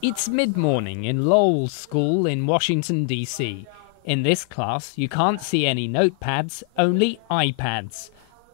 It's mid morning in Lowell School in Washington, D.C. In this class, you can't see any notepads, only iPads.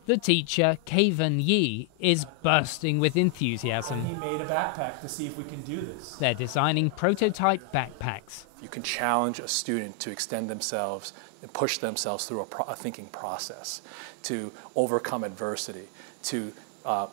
The teacher, Kavan Yee, is bursting with enthusiasm. He made a backpack to see if we can do this. They're designing prototype backpacks. You can challenge a student to extend themselves and push themselves through a, pro- a thinking process, to overcome adversity, to uh,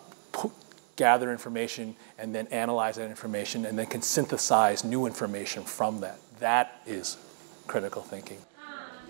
gather information and then analyze that information and then can synthesize new information from that. That is critical thinking.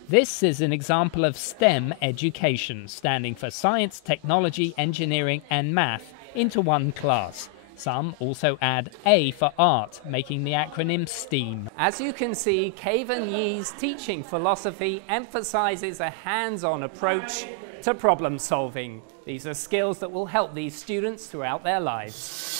This is an example of STEM education, standing for science, technology, engineering, and math, into one class. Some also add A for art, making the acronym STEAM. As you can see, Kavan Yee's teaching philosophy emphasizes a hands on approach to problem solving. These are skills that will help these students throughout their lives.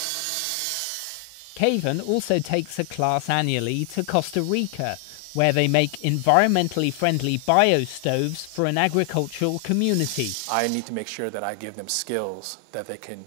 Kavan also takes a class annually to Costa Rica, where they make environmentally friendly biostoves for an agricultural community. I need to make sure that I give them skills that they can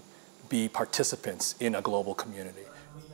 be participants in a global community.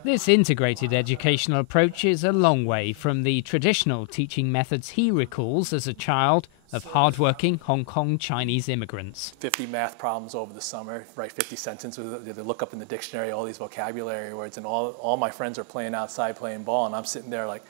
This integrated educational approach is a long way from the traditional teaching methods he recalls as a child of hardworking Hong Kong Chinese immigrants. 50 math problems over the summer, write 50 sentences, they look up in the dictionary all these vocabulary words, and all, all my friends are playing outside playing ball, and I'm sitting there like.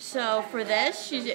So for this, she's.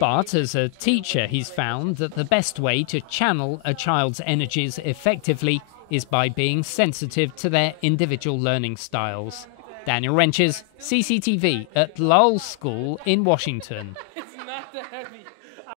But as a teacher, he's found that the best way to channel a child's energies effectively is by being sensitive to their individual learning styles. Daniel Wrenches, CCTV at Lowell School in Washington.